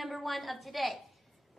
number one of today.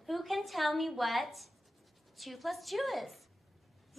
Who can tell me what two plus two is?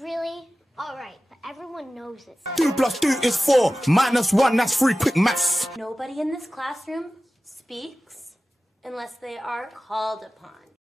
Really? All right, but everyone knows it. Two plus two is four. Minus one, that's three. Quick maths. Nobody in this classroom speaks unless they are called upon.